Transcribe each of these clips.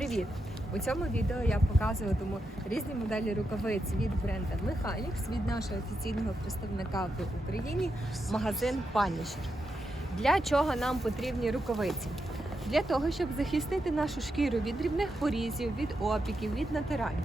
Привіт! У цьому відео я показуватиму різні моделі рукавиць від бренда Mechanix, від нашого офіційного представника в Україні, магазин Punisher. Для чого нам потрібні рукавиці? Для того, щоб захистити нашу шкіру від дрібних порізів, від опіків, від натирань.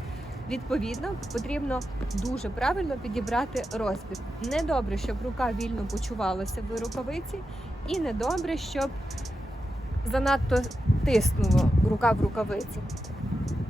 Відповідно, потрібно дуже правильно підібрати розмір. Недобре, щоб рука вільно почувалася в рукавиці, і недобре, щоб занадто тиснуло рука в рукавиці.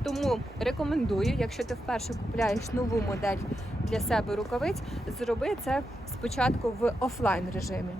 Тому рекомендую, якщо ти вперше купляєш нову модель для себе рукавиць, зроби це спочатку в офлайн режимі.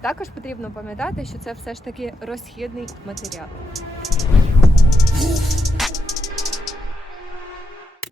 Також потрібно пам'ятати, що це все ж таки розхідний матеріал.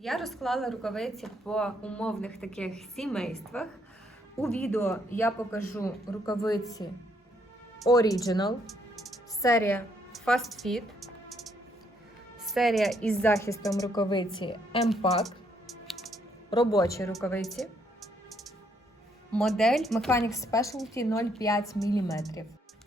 Я розклала рукавиці по умовних таких сімействах. У відео я покажу рукавиці Original, серія Fast Fit, серія із захистом рукавиці M-Pack, робочі рукавиці, модель Mechanic Specialty 0,5 мм.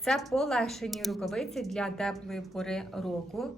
Це полегшені рукавиці для теплої пори року.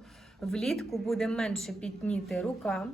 Влітку буде менше пітніти рука.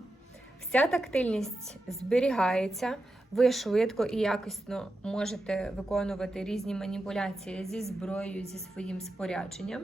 Вся тактильність зберігається. Ви швидко і якісно можете виконувати різні маніпуляції зі зброєю, зі своїм спорядженням.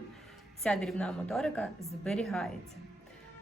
Вся дрібна моторика зберігається.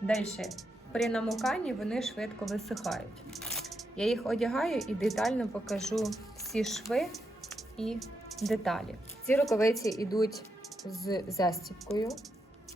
Далі, при намоканні вони швидко висихають. Я їх одягаю і детально покажу всі шви і деталі. Ці рукавиці йдуть з застібкою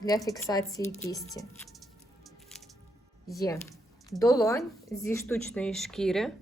для фіксації кісті. Є долонь зі штучної шкіри.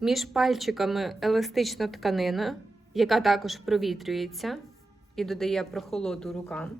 Між пальчиками еластична тканина, яка також провітрюється і додає прохолоду рукам.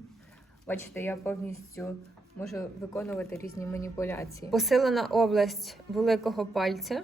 Бачите, я повністю можу виконувати різні маніпуляції. Посилена область великого пальця.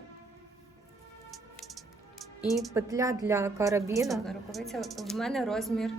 І петля для карабіна. Рукавиця в мене розмір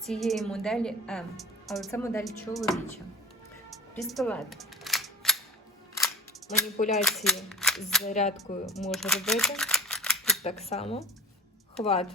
цієї моделі М, але це модель чоловіча. Пістолет. Маніпуляції з зарядкою можу робити. Тут так само. Хват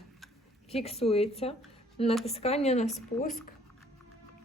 фіксується. Натискання на спуск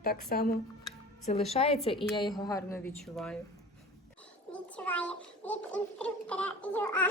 так само залишається, і я його гарно відчуваю. відчуває від інструктора ЮА.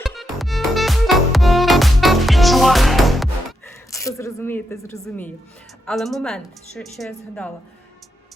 Хто зрозуміє, те зрозуміє. Але момент, що, що я згадала,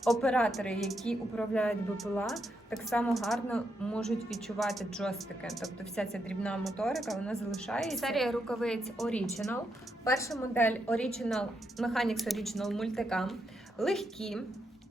оператори, які управляють БПЛА, так само гарно можуть відчувати джойстики. Тобто вся ця дрібна моторика вона залишається. Серія рукавиць Original. Перша модель Original Mechanics Original Multicam. Легкі,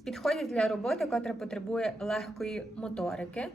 підходять для роботи, котра потребує легкої моторики,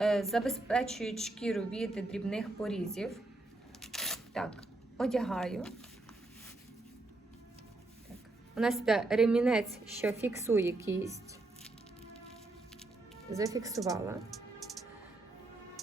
е, забезпечують шкіру від дрібних порізів. Так, одягаю. У нас йде ремінець, що фіксує кість. Зафіксувала.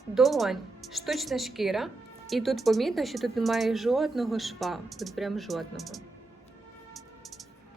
Долонь, штучна шкіра. І тут помітно, що тут немає жодного шва. Тут прям жодного.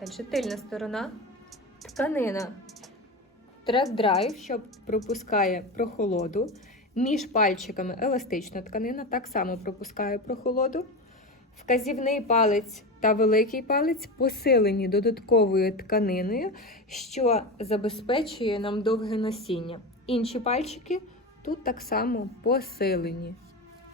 Далі тильна сторона. Тканина. Трек-драйв, що пропускає прохолоду. Між пальчиками еластична тканина, так само пропускає прохолоду. Вказівний палець та великий палець посилені додатковою тканиною, що забезпечує нам довге носіння. Інші пальчики тут так само посилені.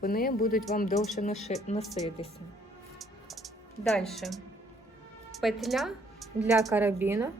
Вони будуть вам довше носитися. Далі. Петля для карабіна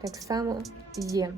так само є.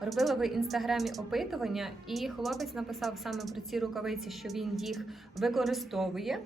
Робила в інстаграмі опитування, і хлопець написав саме про ці рукавиці, що він їх використовує.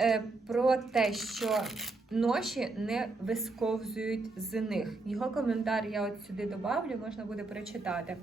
Е, Про те, що ноші не висковзують з них. Його коментар я от сюди добавлю, можна буде прочитати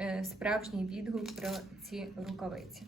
е, справжній відгук про ці рукавиці.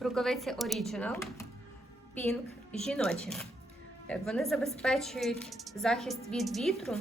Рукавиці Original Pink жіночі. Е, Вони забезпечують захист від вітру,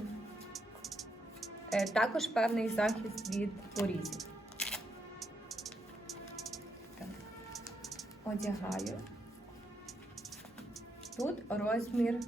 також певний захист від порізів. Одягаю. Тут розмір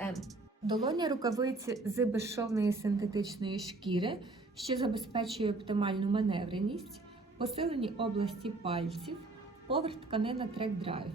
М. Долоня рукавиці з безшовної синтетичної шкіри, що забезпечує оптимальну маневреність, посилені області пальців, поверх тканина Track Drive.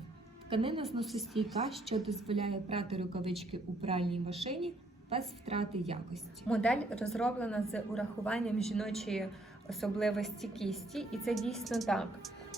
Тканина зносостійка, що дозволяє прати рукавички у пральній машині без втрати якості. Модель розроблена з урахуванням жіночої особливості кісті, і це дійсно так.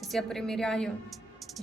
Ось я приміряю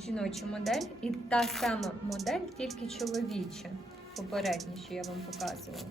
жіночу модель, і та сама модель, тільки чоловіча. Попередня, що я вам показувала.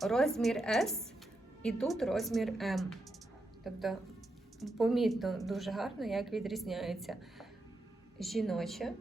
Розмір S і тут розмір M. Тобто, помітно дуже гарно, як відрізняється жіноча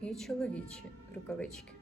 і чоловічі рукавички.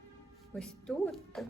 Ось тут так.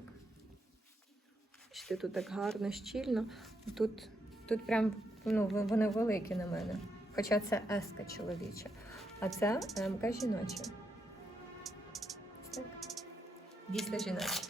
Бачите, тут так гарно, щільно. Тут, тут прям ну, вони великі на мене. Хоча це еска чоловіча, а це емка жіноча. Так. Дійсно жіноча.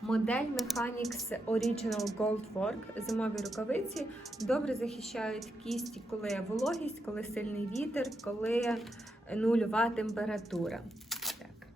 Модель Mechanics Original Gold Work зимові рукавиці добре захищають кісті, коли є вологість, коли сильний вітер, коли нульова температура. Так.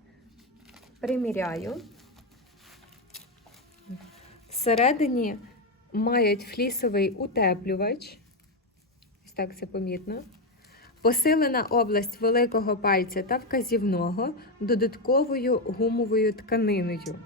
Приміряю. Всередині мають флісовий утеплювач. Так це помітно. Посилена область великого пальця та вказівного додатковою гумовою тканиною.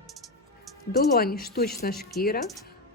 Долонь штучна шкіра.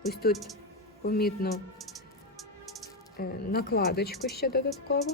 Ось тут помітно е, накладочку ще додатково.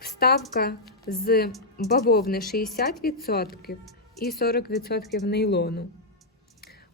Вставка з бавовни 60% і 40% нейлону.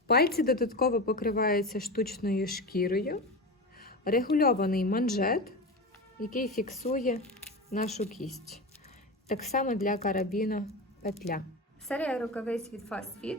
Пальці додатково покриваються штучною шкірою. Регульований манжет, який фіксує нашу кість. Так само для карабіна петля. Серія рукавиць від Fast Fit.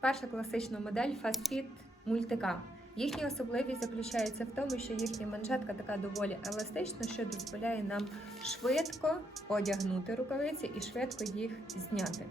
Перша класична модель Fast Fit Multica. Їхня особливість заключається в тому, що їхня манжетка така доволі еластична, що дозволяє нам швидко одягнути рукавиці і швидко їх зняти.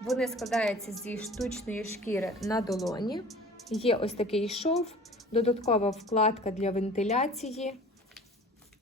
Вони складаються зі штучної шкіри на долоні. Є ось такий шов, додаткова вкладка для вентиляції,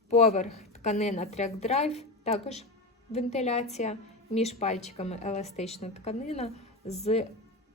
поверх тканина Track Drive, також вентиляція, між пальчиками еластична тканина з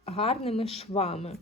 гарними швами.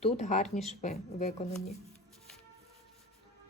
Тут гарні шви виконані.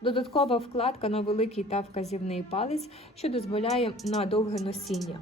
Додаткова вкладка на великий та вказівний палець, що дозволяє на довге носіння.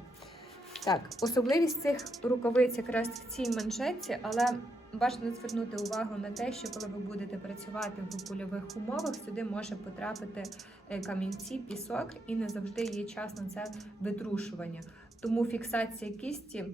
Так, особливість цих рукавиць якраз в цій манжетці, але бажано звернути увагу на те, що коли ви будете працювати в польових умовах, сюди може потрапити е, камінці, пісок, і не завжди є час на це витрушування. Тому фіксація кісті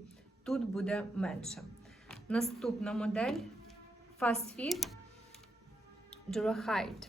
тут буде менша. Наступна модель Fast Fit Durahide.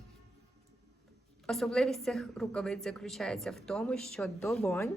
Особливість цих рукавиць заключається в тому, що долонь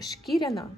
шкіряна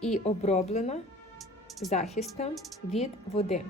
і оброблена захистом від води.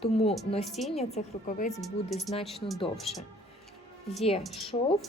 Тому носіння цих рукавиць буде значно довше. Є шов,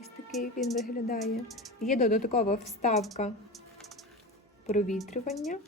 ось такий він виглядає. Є додаткова вставка провітрювання.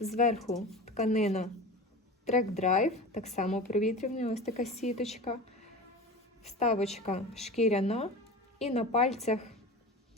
Зверху тканина Drive, так само провітрювання, ось така сіточка. Вставочка шкіряна, і на пальцях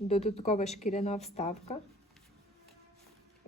додаткова шкіряна вставка.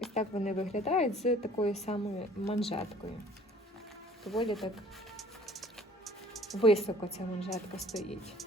Ось так вони виглядають з такою самою манжеткою. Доволі так високо ця манжетка стоїть.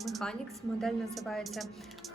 Mechanics модель називається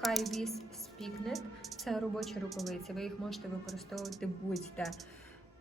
High Vis Spicknet. Це робочі рукавиці. Ви їх можете використовувати будь-де.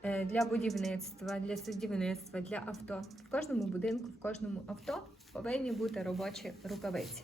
Е, Для будівництва, для садівництва, для авто. В кожному будинку, в кожному авто повинні бути робочі рукавиці.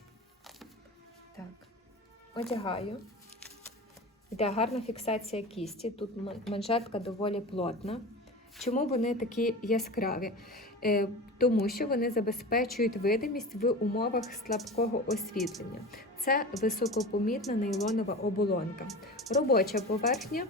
Так, одягаю. Йде гарна фіксація кісті. Тут манжетка доволі плотна. Чому вони такі яскраві? Е, Тому що вони забезпечують видимість в умовах слабкого освітлення. Це високопомітна нейлонова оболонка. Робоча поверхня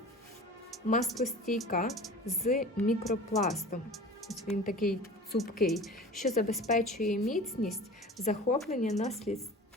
маслостійка з мікропластом. Ось він такий цупкий, що забезпечує міцність захоплення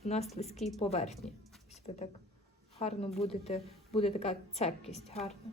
на слизькій поверхні. Ось ви так гарно будете, буде така цепкість гарна.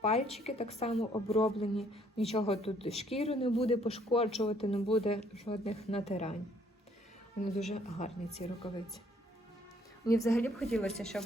Пальчики так само оброблені, нічого тут шкіру не буде пошкоджувати, не буде жодних натирань. Вони дуже гарні, ці рукавиці. Мені взагалі б хотілося, щоб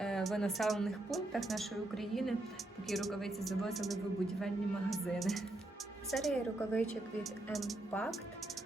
е, в населених пунктах нашої України такі рукавиці завозили в будівельні магазини. Серія рукавичок від Impact.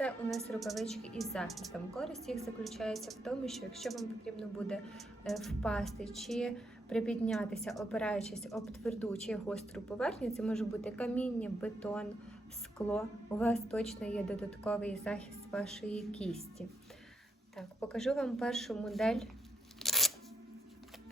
Це у нас рукавички із захистом. Користь їх заключається в тому, що якщо вам потрібно буде е, впасти чи припіднятися, опираючись об тверду чи гостру поверхню, це може бути каміння, бетон, скло. У вас точно є додатковий захист вашої кісті. Так, покажу вам першу модель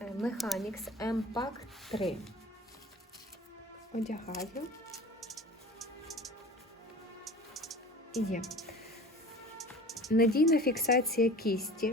е, Mechanics M-Pack 3. Одягаю. І є. Надійна фіксація кісті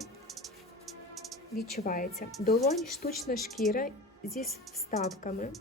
відчувається. Долонь штучна шкіра зі вставками.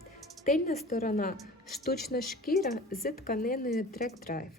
Тильна сторона штучна шкіра з тканиною Track Drive.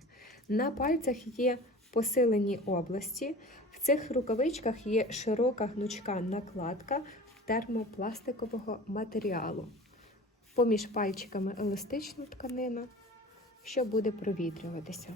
На пальцях є посилені області. В цих рукавичках є широка гнучка накладка термопластикового матеріалу. Поміж пальчиками еластична тканина, що буде провітрюватися.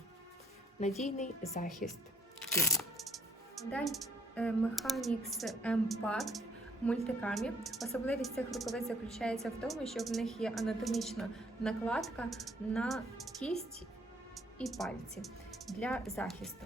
Надійний захист. Є. Модель Mechanics M-Pact мультикамі. Особливість цих рукавиць заключається в тому, що в них є анатомічна накладка на кість і пальці для захисту.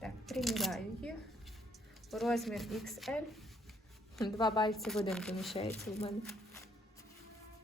Так, приміряю їх. Розмір XL. Два пальці в один поміщається в мене.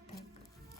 Так.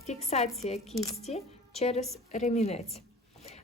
Фіксація кісті через ремінець.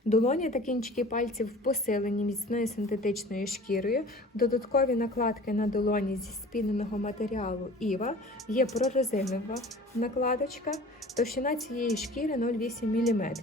Долоні та кінчики пальців посилені міцною синтетичною шкірою, додаткові накладки на долоні зі спіненого матеріалу Іва, є прорезинова накладочка, товщина цієї шкіри 0,8 мм.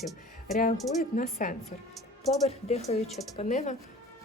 Реагують на сенсор. Поверх дихаюча тканина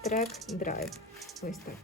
Track Drive. Ось так.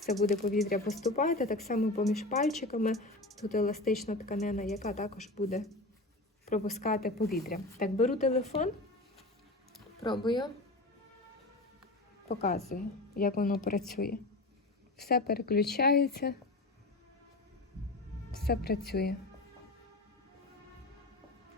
Все буде повітря поступати, так само поміж пальчиками. Тут еластична тканина, яка також буде пропускати повітря. Так, беру телефон. Пробую. Показую, як воно працює. Все переключається. Все працює.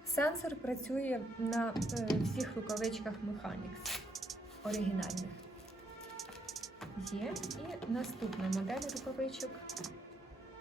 Сенсор працює на е, всіх рукавичках Mechanics оригінальних. Є. І наступна модель рукавичок.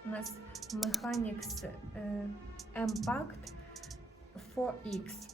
У нас Mechanics е, M-Pact 4X.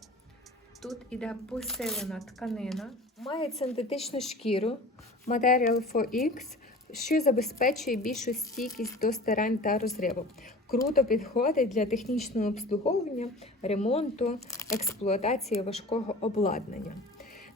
Тут іде посилена тканина. Має синтетичну шкіру Material 4X, що забезпечує більшу стійкість до стирань та розриву. Круто підходить для технічного обслуговування, ремонту, експлуатації важкого обладнання.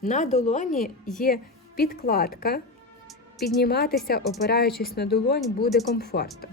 На долоні є підкладка. Підніматися, опираючись на долонь, буде комфортно.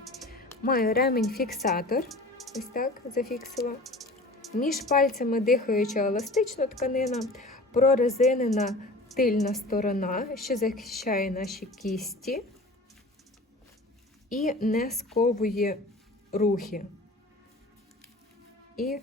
Маю ремінь-фіксатор. Ось так зафіксила. Між пальцями дихаюча еластична тканина, прорезинена тильна сторона, що захищає наші кісті і не сковує рухи. І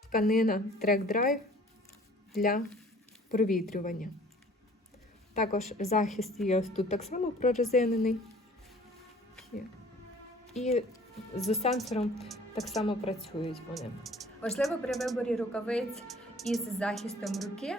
тканина Track Drive для провітрювання. Також захист є ось тут так само прорезинений. І з сенсором так само працюють вони. Важливо при виборі рукавиць із захистом руки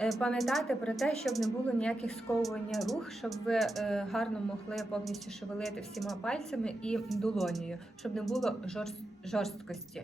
е, пам'ятати про те, щоб не було ніяких сковування рух, щоб ви е, гарно могли повністю шевелити всіма пальцями і долонею, щоб не було жорсткості.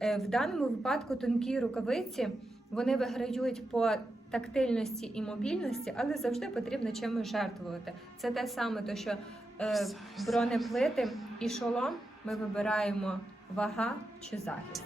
Е, В даному випадку тонкі рукавиці вони виграють по тактильності і мобільності, але завжди потрібно чимось жертвувати. Це те саме, то що е, бронеплити і шолом ми вибираємо вага чи захист.